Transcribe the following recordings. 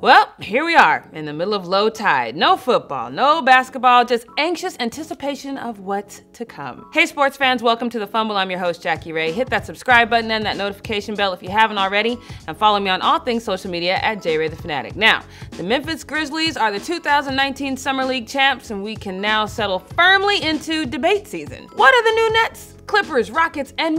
Well, here we are in the middle of low tide. No football, no basketball, just anxious anticipation of what's to come. Hey, sports fans, welcome to The Fumble. I'm your host, Jackie Ray. Hit that subscribe button and that notification bell if you haven't already, and follow me on all things social media at JRay the Fanatic. Now, the Memphis Grizzlies are the 2019 Summer League champs, and we can now settle firmly into debate season. What are the new Nets? Clippers, Rockets, and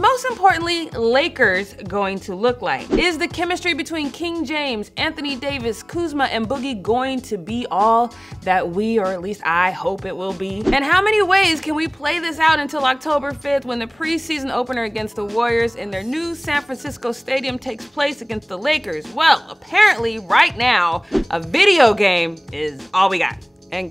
most importantly, Lakers going to look like? Is the chemistry between King James, Anthony Davis, Kuzma, and Boogie going to be all that we, or at least I, hope it will be? And how many ways can we play this out until October 5th when the preseason opener against the Warriors in their new San Francisco stadium takes place against the Lakers? Well, apparently, right now, a video game is all we got and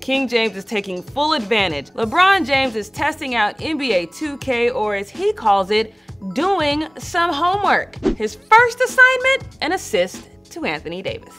King James is taking full advantage. LeBron James is testing out NBA 2K, or as he calls it, doing some homework. His first assignment, an assist to Anthony Davis.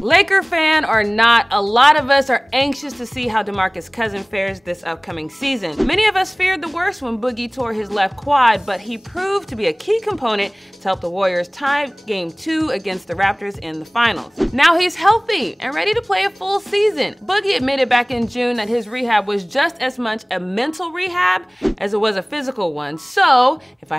Laker fan or not, a lot of us are anxious to see how DeMarcus Cousin fares this upcoming season. Many of us feared the worst when Boogie tore his left quad, but he proved to be a key component to help the Warriors tie game two against the Raptors in the finals. Now he's healthy and ready to play a full season. Boogie admitted back in June that his rehab was just as much a mental rehab as it was a physical one. So, if I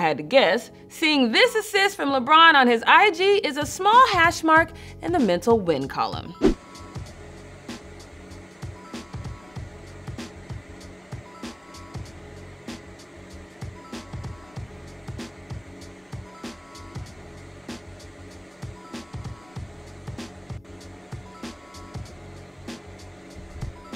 had to guess, seeing this assist from LeBron on his IG is a small hash mark in the mental win column.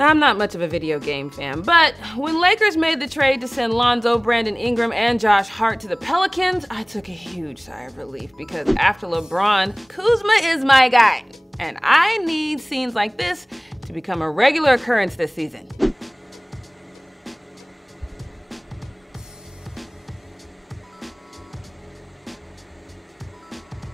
I'm not much of a video game fan, but when Lakers made the trade to send Lonzo, Brandon Ingram, and Josh Hart to the Pelicans, I took a huge sigh of relief because after LeBron, Kuzma is my guy. And I need scenes like this to become a regular occurrence this season.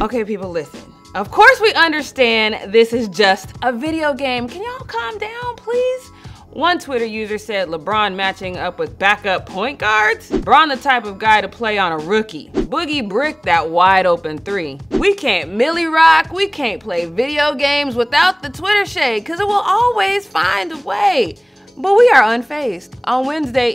Okay, people, listen. Of course, we understand this is just a video game. Can y'all calm down, please? One Twitter user said LeBron matching up with backup point guards. LeBron the type of guy to play on a rookie. Boogie bricked that wide open three. We can't Millie rock, we can't play video games without the Twitter shade, cause it will always find a way. But we are unfazed. On Wednesday,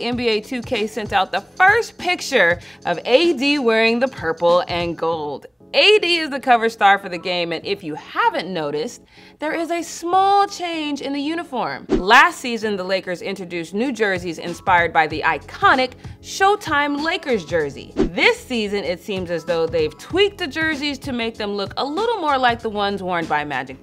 NBA 2K sent out the first picture of AD wearing the purple and gold. AD is the cover star for the game, and if you haven't noticed, there is a small change in the uniform. Last season, the Lakers introduced new jerseys inspired by the iconic Showtime Lakers jersey. This season, it seems as though they've tweaked the jerseys to make them look a little more like the ones worn by Magic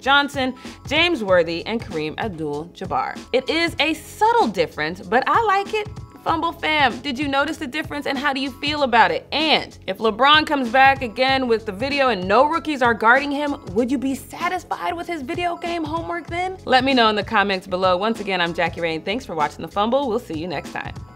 Johnson, James Worthy, and Kareem Abdul-Jabbar. It is a subtle difference, but I like it Fumble fam, did you notice the difference and how do you feel about it? And if LeBron comes back again with the video and no rookies are guarding him, would you be satisfied with his video game homework then? Let me know in the comments below. Once again, I'm Jackie Ray and thanks for watching The Fumble. We'll see you next time.